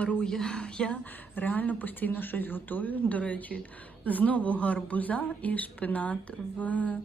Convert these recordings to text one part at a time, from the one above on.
Парує. Я реально постійно щось готую. До речі, знову гарбуза і шпинат в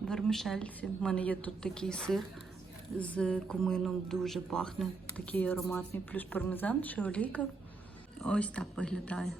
вермішельці. У мене є тут такий сир з кумином, дуже пахне, такий ароматний, плюс пармезан чи олійка. Ось так виглядає.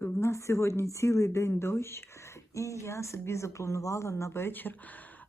У нас сьогодні цілий день дощ, і я собі запланувала на вечір.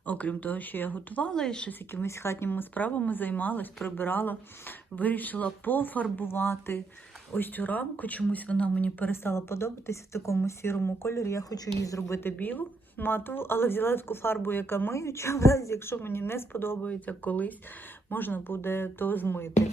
Окрім того, що я готувала і щось якимись хатніми справами займалась, прибирала, вирішила пофарбувати ось цю рамку. Чомусь вона мені перестала подобатися в такому сірому кольорі. Я хочу її зробити білу, матову, але взяла таку фарбу, яка миюча, в разі, якщо мені не сподобається колись, можна буде то змити.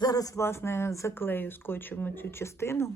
Зараз, власне, заклею скотчем цю частину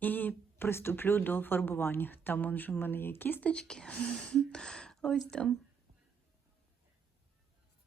і приступлю до фарбування. Там он же в мене є кісточки. Ось там.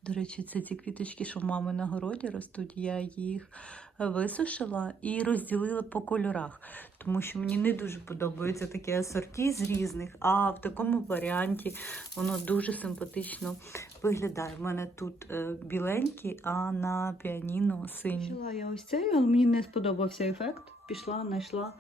До речі, це ці квіточки, що в мами на городі ростуть. Я їх висушила і розділила по кольорах, тому що мені не дуже подобається таке асорті з різних, а в такому варіанті воно дуже симпатично виглядає. У мене тут е, біленький, а на піаніно синій. Почала я ось цей, але мені не сподобався ефект. Пішла, знайшла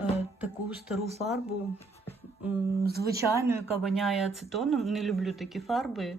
е, таку стару фарбу, звичайну, яка воняє ацетоном. Не люблю такі фарби.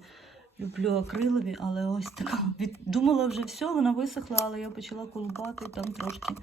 Люблю акрилові, але ось така. Від... Думала вже все, вона висохла, але я почала колупати там трошки.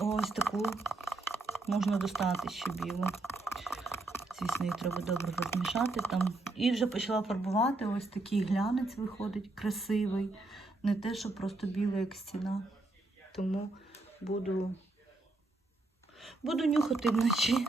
Ось таку можна достати ще білу. Звісно, її треба добре розмішати там. І вже почала фарбувати. Ось такий глянець виходить, красивий. Не те, що просто білий, як стіна. Тому буду. Буду нюхати вночі.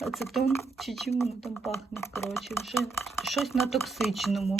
Ацетон чи чим воно там пахне. Коротше, щось, щось на токсичному.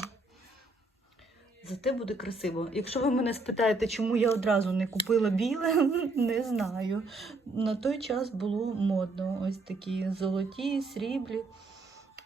Зате буде красиво. Якщо ви мене спитаєте, чому я одразу не купила біле, не знаю. На той час було модно. Ось такі золоті, сріблі.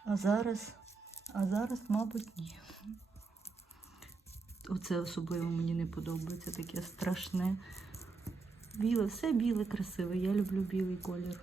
А зараз, а зараз, мабуть, ні. Оце особливо мені не подобається, таке страшне. Біле, все біле, красиве. Я люблю білий колір.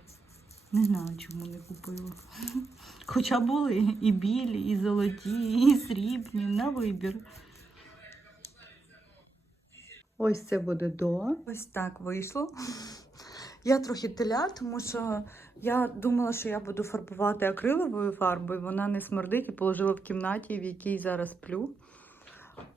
Не знаю, чому не купила. Хоча були і білі, і золоті, і срібні, на вибір. Ось це буде до. Ось так вийшло. Я трохи теля, тому що я думала, що я буду фарбувати акриловою фарбою. Вона не смердить і положила в кімнаті, в якій зараз сплю.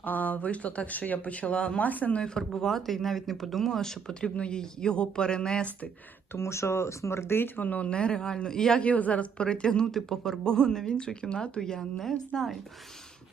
А вийшло так, що я почала масляною фарбувати і навіть не подумала, що потрібно його перенести, тому що смердить воно нереально. І як його зараз перетягнути пофарбоване в іншу кімнату, я не знаю.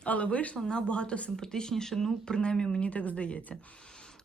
Але вийшло набагато симпатичніше, ну, принаймні, мені так здається.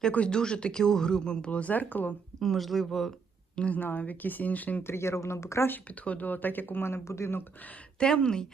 Якось дуже таке угрюме було зеркало. Можливо, не знаю, в якийсь інший інтер'єр воно би краще підходило, так як у мене будинок темний,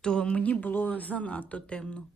то мені було занадто темно.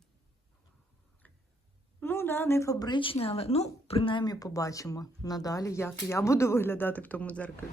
Ну, да, не фабричне, але ну, принаймні побачимо надалі, як я буду виглядати в тому дзеркалі.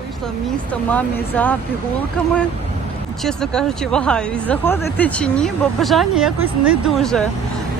Вийшла в місто мамі за пігулками. Чесно кажучи, вагаюсь, заходити чи ні, бо бажання якось не дуже.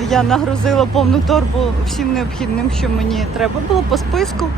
Я нагрузила повну торбу всім необхідним, що мені треба було по списку.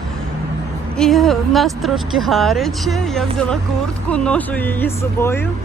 І в нас трошки гаряче. Я взяла куртку, ношу її з собою.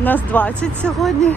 Нас 20 сьогодні.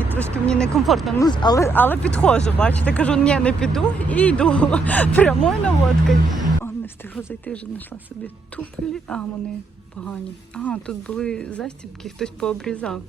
І трошки мені некомфортно. Ну, але, але підходжу, бачите, кажу, ні, не піду і йду прямою наводкою. О, не встигла зайти, вже знайшла собі туфлі. А, вони погані. А, тут були застібки, хтось пообрізав.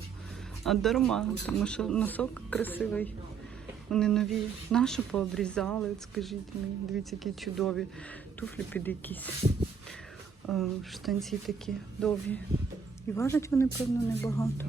А дарма, тому що носок красивий. Вони нові. Нашу пообрізали, от скажіть мені. Дивіться, які чудові. Туфлі під якісь е, штанці такі довгі. І важать вони, певно, небагато.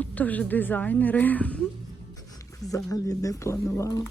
От то вже дизайнери. Взагалі не планувала.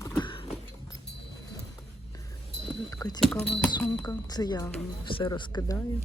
Така цікава сумка. Це я все розкидаю.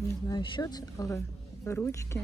Не знаю, що це, але ручки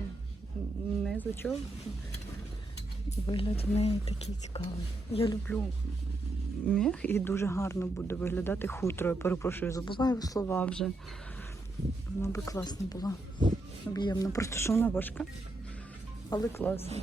не зачовки. Вигляд в неї такий цікавий. Я люблю мех і дуже гарно буде виглядати хутро. Я перепрошую, забуваю слова вже. Вона би класна була. Об'ємна. Просто що вона важка, але класна.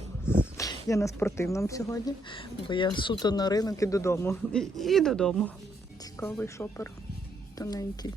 Я на спортивному сьогодні, бо я суто на ринок і додому. І, і додому. Цікавий шопер. Тоненький.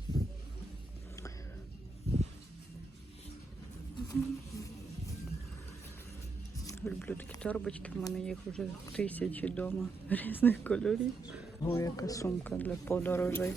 Люблю такі торбочки, в мене їх вже тисячі вдома різних кольорів. О, яка сумка для подорожей.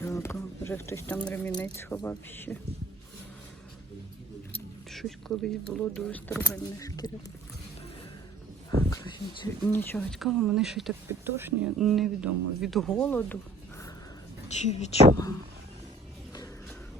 Так, вже хтось там ремінець сховав ще. Щось колись було дуже старовинне. Коротше, Нічого цікавого, мене щось так підтошнює, невідомо. Від голоду чи від чого.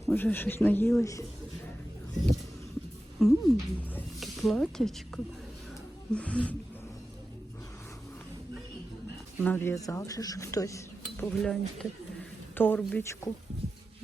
Може щось наїлось. Яке платячко. Нав'язав же ж хтось, погляньте, торбічку.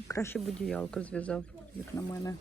Краще б одіялко зв'язав, як на мене.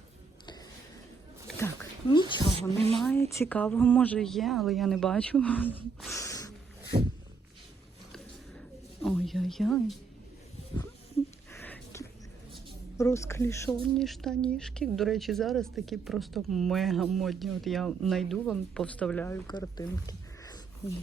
Так, нічого немає цікавого, може є, але я не бачу. Ой-ой-ой. Розклішені штанішки. До речі, зараз такі просто мега модні. От я знайду вам, повставляю картинки.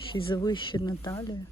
Ще й завищена талія.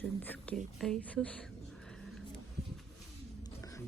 Джинський Asos.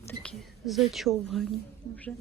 Такі зачовгані вже.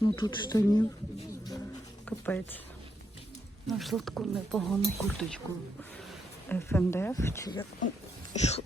Ну тут штанів капець. Нашла таку непогану курточку ФНДФ чи як. О,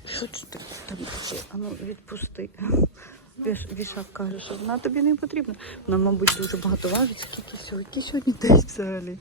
Що, це там? А ну відпусти. Віш, Вішак каже, що вона тобі не потрібна. Вона, мабуть, дуже багато важить. Скільки сьогодні? Сьогодні день взагалі?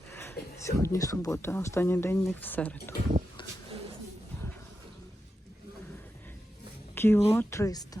Сьогодні субота, останній день в них в середу. Кіло 300.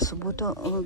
Субота о,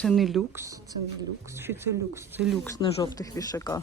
це не люкс, це не люкс. Чи це люкс? Це люкс на жовтих вішаках.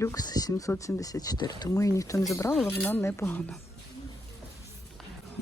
Люкс 774. Тому її ніхто не забрав, але вона непогана.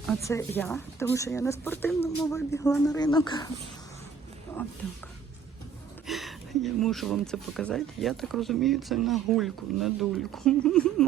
А це я, тому що я на спортивному вибігла на ринок. От так. Я мушу вам це показати. Я так розумію, це на гульку, на дульку.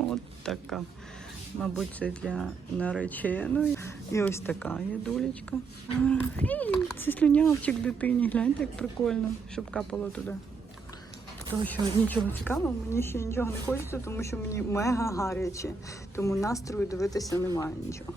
От така. Мабуть, це для нареченої. І ось така є дулечка. Це слюнявчик дитині. Гляньте, як прикольно, щоб капало туди. То що нічого цікавого, мені ще нічого не хочеться, тому що мені мега гаряче. Тому настрою дивитися немає нічого.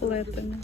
Плетене.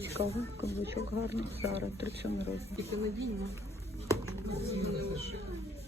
Цікаво, каблучок гарний. Зараз 37 років.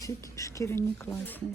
Ці шкіряні класні.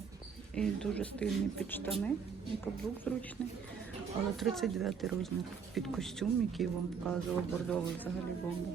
І дуже стильні під штани. І каблук зручний. Але 39 розмір. Під костюм, який вам показував бордовий взагалі бомба.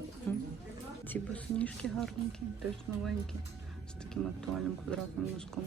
Ці босоніжки гарненькі, теж новенькі, з таким актуальним квадратним носком.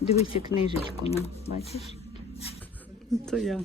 Дивися книжечку, ну, бачиш? То я.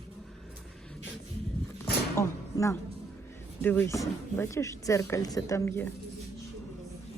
На, дивися. Бачиш, дзеркальце там є.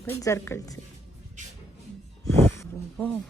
Бачиш дзеркальце. Вау.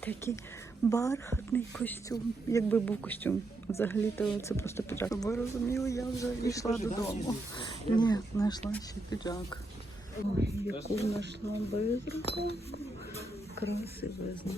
Такий бархатний костюм. Якби був костюм. Взагалі-то це просто піджак. Ви розуміли, я вже йшла додому. Ні, знайшла ще піджак. Ой, яку знайшла безрукавку. Красивезна.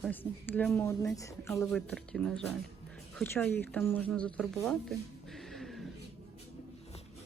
Класні. Для модниць, але витерті, на жаль. Хоча їх там можна зафарбувати.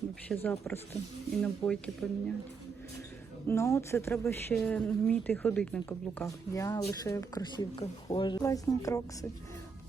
Взагалі запросто. І набойки поміняти. Ну, це треба ще вміти ходити на каблуках. Я лише в кросівках ходжу. Класні крокси.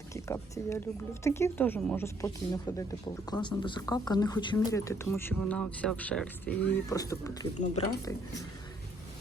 Такі капці я люблю. В таких теж можу спокійно ходити. Класна безрукавка, не хочу міряти, тому що вона вся в шерсті. Її просто потрібно брати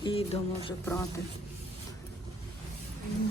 і вдома вже прати.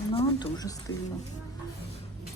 Ну, дуже стильно.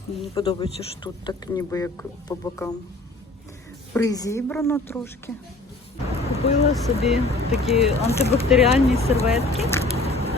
Мені подобається, що тут так ніби як по бокам. Призібрано трошки. Купила собі такі антибактеріальні серветки.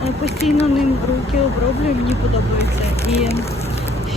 Е, Постійно ним руки оброблюю, мені подобається. І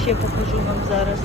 ще покажу вам зараз.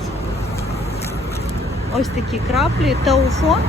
Ось такі краплі Тауфон.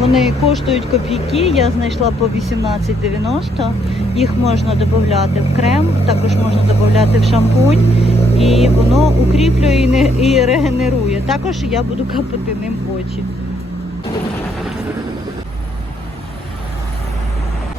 Вони коштують копійки, я знайшла по 18,90. Їх можна додати в крем, також можна додати в шампунь, і воно укріплює і, не, і регенерує. Також я буду капати ним в очі.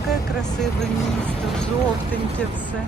Яке красиве місто, жовтеньке все.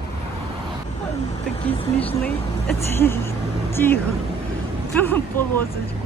Такий смішний ті- тігр. Полосочку.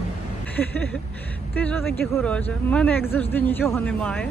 Ти що таке хороше? У мене, як завжди, нічого немає.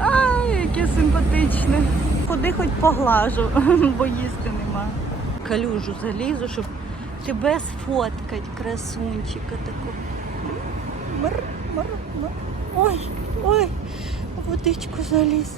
Ай, яке симпатичне. Ходи хоч поглажу, бо їсти нема. Калюжу залізу, щоб тебе сфоткать, красунчика мар. Ой, ой, водичку заліз.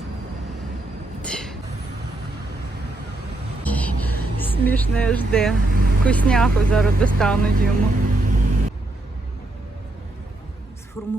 Смішне жде. Вкусняху зараз достануть йому.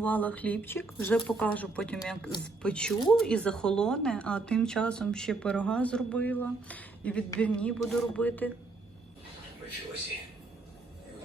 Сформувала хлібчик, вже покажу потім, як спечу і захолоне, а тим часом ще пирога зробила і відбивні буду робити.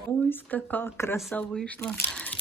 Ось така краса вийшла.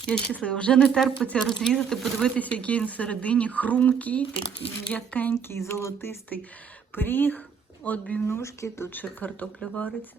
Я щаслива. Вже не терпиться розрізати, подивитися, який він всередині хрумкий, такий м'якенький, золотистий пиріг. От бівнушки, тут ще картопля вариться.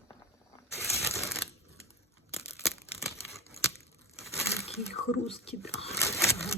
Який хрусткий,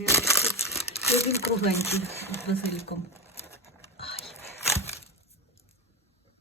І він кругленький з базиліком.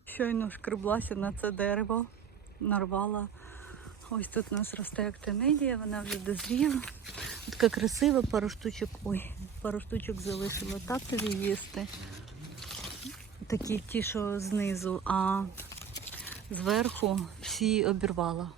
Щойно шкреблася на це дерево, нарвала. Ось тут у нас росте актинидія, вона вже дозріла. Така красива, пару штучок. Ой, пару штучок залишила татові їсти. Такі ті, що знизу, а зверху всі обірвала.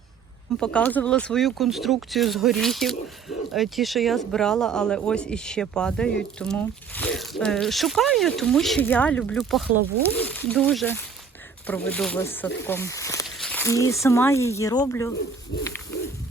Показувала свою конструкцію з горіхів. Е, Ті, що я збирала, але ось іще падають. Тому е, шукаю, тому що я люблю пахлаву дуже. Проведу вас садком. І сама її роблю.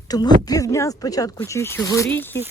Тому півдня спочатку чищу горіхи.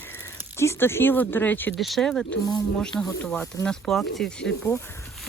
Тісто філо, до речі, дешеве, тому можна готувати. У нас по акції в сільпо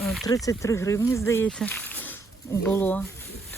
е, 33 гривні, здається, було.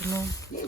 Тому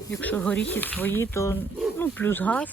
якщо горіхи свої, то ну, плюс газ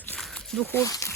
в духовці.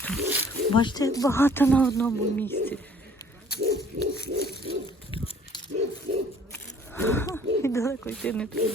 Бачите, як багато на одному місці. І далеко йти не треба.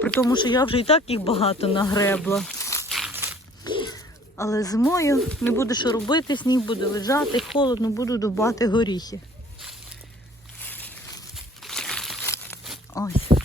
При тому, що я вже і так їх багато нагребла. Але зимою не буде що робити, сніг буде лежати, холодно, буду дубати горіхи. Ось.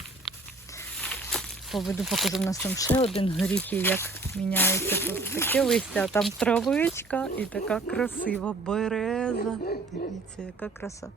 Поведу, покажу, у нас там ще один горіх, як міняється тут таке листя, там травичка і така красива береза. Дивіться, яка краса.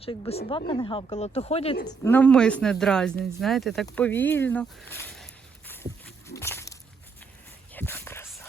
Що якби собака не гавкала, то ходять навмисне дразнять, знаєте, так повільно. Яка краса.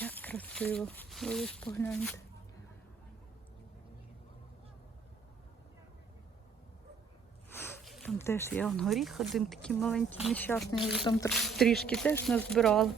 Як красиво. Ви ось погляньте. Там теж є он горіх один такий маленький, нещасний, вже там трішки теж назбирала.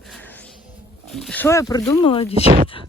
Що я придумала, дівчата?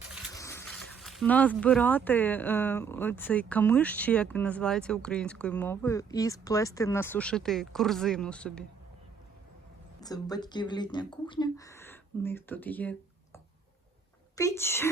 Назбирати е, цей камиш, чи як він називається українською мовою, і сплести, насушити корзину собі. Це батьків літня кухня. У них тут є піч,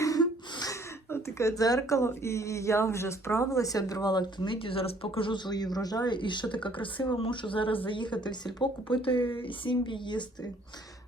таке дзеркало. І я вже справилася, обірвала актинидію. Зараз покажу свої врожаї. І що така красива, мушу зараз заїхати в сільпо, купити сімбі їсти.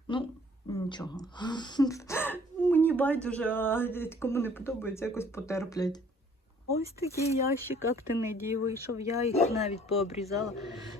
Ну, нічого. Мені байдуже, а кому не подобається, якось потерплять. Ось такий ящик актинидії вийшов. Я їх навіть пообрізала.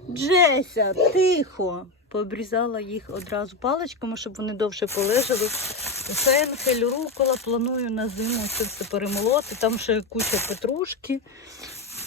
Джеся, тихо! Пообрізала їх одразу паличками, щоб вони довше полежали. Фенхель, рукола, планую на зиму це все перемолоти. Там ще куча петрушки,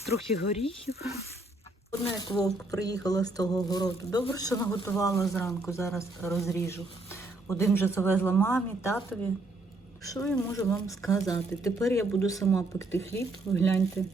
трохи горіхів. Одна як вовк приїхала з того городу. Добре, що наготувала зранку, зараз розріжу. Один вже завезла мамі, татові. Що я можу вам сказати? Тепер я буду сама пекти хліб. Гляньте,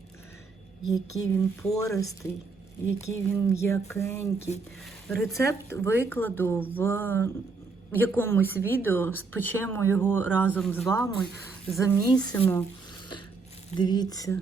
який він пористий, який він м'якенький. Рецепт викладу в якомусь відео, спечемо його разом з вами, замісимо. Дивіться,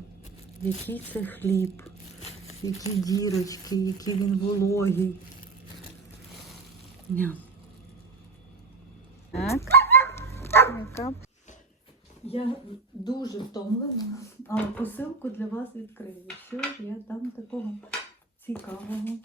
який це хліб, які дірочки, який він вологий. Так. Я дуже втомлена, але посилку для вас відкрию. Що я там такого цікавого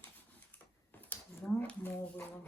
замовила.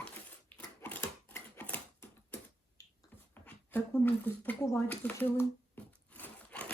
Так вони якось пакувати почали.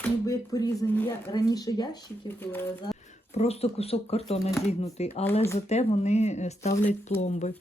Ніби як порізані. Я... Раніше ящики були, а зараз просто кусок картона зігнутий, але зате вони е, ставлять пломби.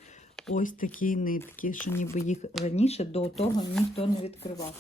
ось такі нитки, що ніби їх раніше до того ніхто не відкривав.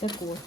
Так от,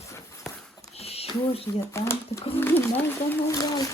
що ж я там такого не замовляла?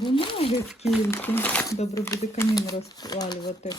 Бумаги скільки. Добре буде камін розпалювати.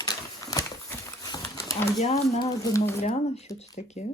А я на замовляла, що це таке?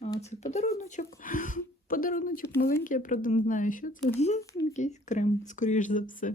А, це подаруночок. Подаруночок маленький, я правда не знаю, що це. Якийсь крем, скоріш за все.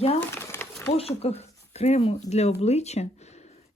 Я в пошуках крему для обличчя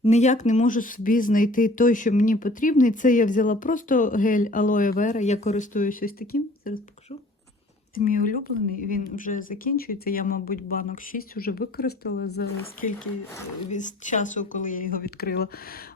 ніяк не можу собі знайти той, що мені потрібний. Це я взяла просто гель алоє вера. Я користуюся ось таким. Зараз покажу. Це мій улюблений, він вже закінчується. Я, мабуть, банок 6 вже використала за скільки е, від часу, коли я його відкрила.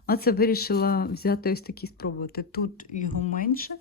А це вирішила взяти ось такий спробувати. Тут його менше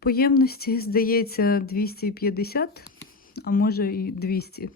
поємності, здається, 250, а може і 200.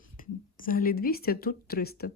Взагалі 200, а тут 300.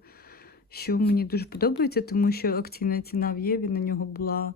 Що мені дуже подобається, тому що акційна ціна в Єві на нього була,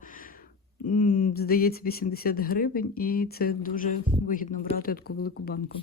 здається, 80 гривень, і це дуже вигідно брати таку велику банку.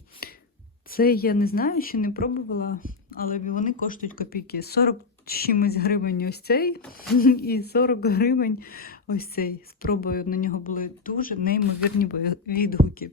Це я не знаю, ще не пробувала, але вони коштують копійки. 40 чимось гривень ось цей, і 40 гривень ось цей. Спробую на нього були дуже неймовірні відгуки.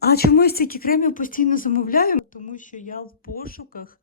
А чомусь ці кремів постійно замовляю, тому що я в пошуках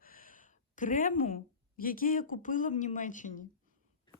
крему, який я купила в Німеччині.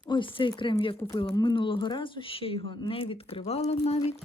Ось цей крем я купила минулого разу, ще його не відкривала навіть.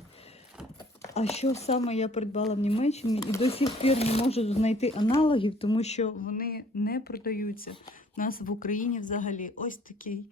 А що саме я придбала в Німеччині і до сих пір не можу знайти аналогів, тому що вони не продаються. У нас в Україні взагалі ось такий.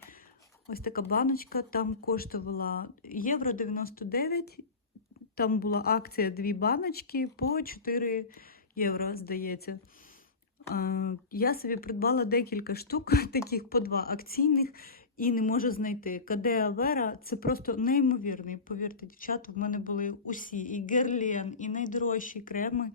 Ось така баночка там коштувала євро 99. Там була акція дві баночки по 4 євро, здається. Е, Я собі придбала декілька штук, таких по два акційних, і не можу знайти. Кадеа Вера це просто неймовірний. Повірте, дівчата, в мене були усі: і Герлен, і найдорожчі креми.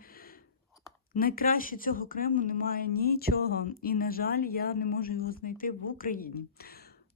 Найкраще цього крему немає нічого. І, на жаль, я не можу його знайти в Україні.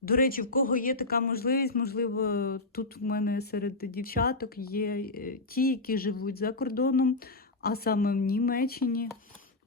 До речі, в кого є така можливість, можливо, тут в мене серед дівчаток є е, ті, які живуть за кордоном, а саме в Німеччині.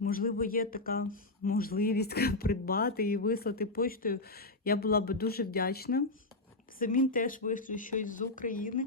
Можливо, є така можливість придбати і вислати почтою. Я була би дуже вдячна. Самим теж вийшло щось з України.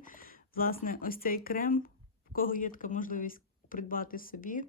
Власне, ось цей крем, в кого є така можливість придбати собі.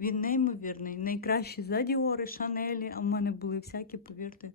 Він неймовірний. Найкращий за Діори, Шанелі, а в мене були всякі, повірте,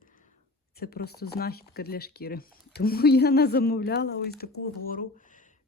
це просто знахідка для шкіри. Тому я назамовляла ось таку гору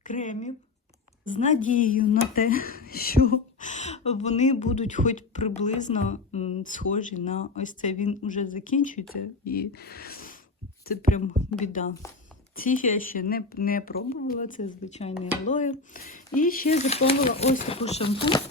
кремів з надією на те, що вони будуть хоч приблизно схожі на ось це. Він уже закінчується і це прям біда. Ці я ще не, не пробувала, це звичайний алоє. І ще замовила ось таку шампунь.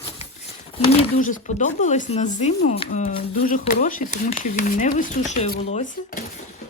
Мені дуже сподобалось на зиму, е, дуже хороший, тому що він не висушує волосся.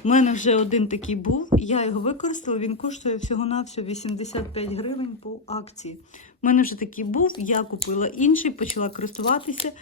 У мене вже один такий був, я його використала, він коштує всього-навсього 85 гривень по акції. У мене вже такий був, я купила інший, почала користуватися,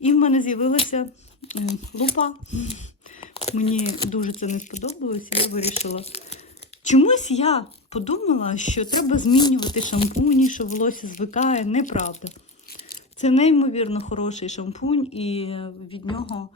і в мене з'явилася лупа. Мені дуже це не сподобалось, я вирішила. Чомусь я подумала, що треба змінювати шампуні, що волосся звикає. Неправда. Це неймовірно хороший шампунь, і від нього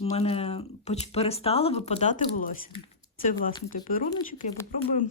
в мене перестало випадати волосся. Це, власне, той подаруночок, я попробую.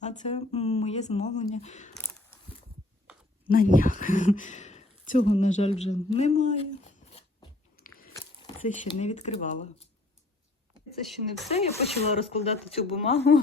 А це моє замовлення на днях. Цього, на жаль, вже немає. Це ще не відкривала. Це ще не все. Я почала розкладати цю бумагу,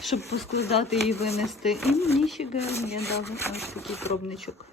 щоб поскладати і винести. І мені ще Гермія дав ось такий пробничок.